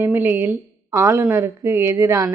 நெமிலியில் ஆளுநருக்கு எதிரான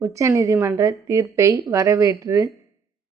உச்சநீதிமன்ற தீர்ப்பை வரவேற்று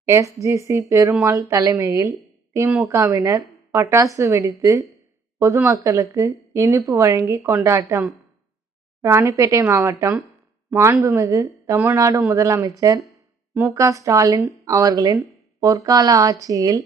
எஸ்.ஜி.சி. பெருமாள் தலைமையில் திமுகவினர் பட்டாசு வெடித்து பொதுமக்களுக்கு இனிப்பு வழங்கி கொண்டாட்டம் ராணிப்பேட்டை மாவட்டம் மாண்புமிகு தமிழ்நாடு முதலமைச்சர் மு. ஸ்டாலின் அவர்களின் பொற்கால ஆட்சியில்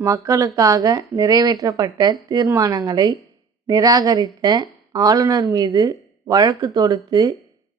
மக்களுக்காக நிறைவேற்றப்பட்ட தீர்மானங்களை நிராகரித்த ஆளுநர் மீது வழக்கு தொடுத்து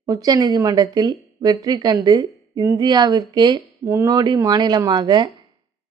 உச்சநீதிமன்றத்தில் வெற்றி கண்டு இந்தியாவிற்கே முன்னோடி மாநிலமாக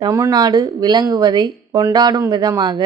தமிழ்நாடு விளங்குவதை கொண்டாடும் விதமாக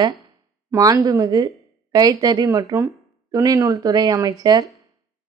மாண்புமிகு கைத்தறி மற்றும் துணிநூல்துறை அமைச்சர்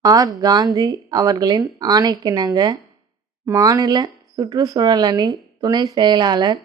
ஆர். காந்தி அவர்களின் ஆணைக்கிணங்க மாநில சுற்றுச்சூழலணி துணை செயலாளர்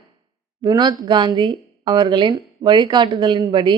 வினோத் காந்தி அவர்களின் வழிகாட்டுதலின்படி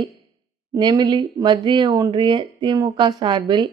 நெமிலி மத்திய ஒன்றிய திமுக சார்பில்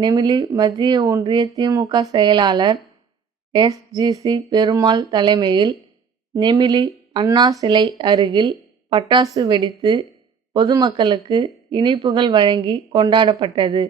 நெமிலி மத்திய ஒன்றிய திமுக செயலாளர் எஸ்.ஜி.சி. பெருமாள் தலைமையில் நெமிலி அண்ணா சிலை அருகில் பட்டாசு வெடித்து பொதுமக்களுக்கு இனிப்புகள் வழங்கி கொண்டாடப்பட்டது.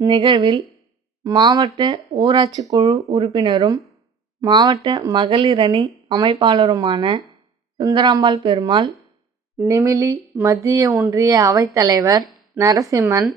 நிகழ்வில் மாவட்ட ஊராட்சிக்குழு உறுப்பினரும் மாவட்ட மகளிரணி அமைப்பாளருமான சுந்தராம்பாள் பெருமாள் நெமிலி மத்திய ஒன்றிய அவைத்தலைவர் நரசிம்மன்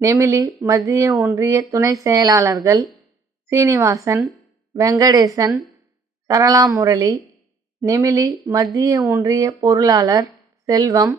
நெமிலி மத்திய ஒன்றிய துணை செயலாளர்கள் சீனிவாசன் வெங்கடேசன் சரளாமுரளி நெமிலி மத்திய ஒன்றிய பொருளாளர் செல்வம்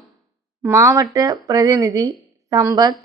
மாவட்ட பிரதிநிதி சம்பத்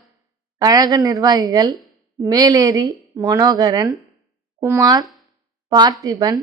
கழக நிர்வாகிகள் மேலேரி மனோகரன் குமார் பார்த்திபன்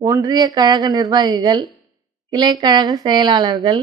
ஒன்றிய கழக நிர்வாகிகள் கிளைக்கழக செயலாளர்கள்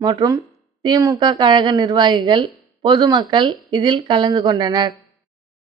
மற்றும் திமுக கழக நிர்வாகிகள் பொதுமக்கள் இதில் கலந்து கொண்டனர்.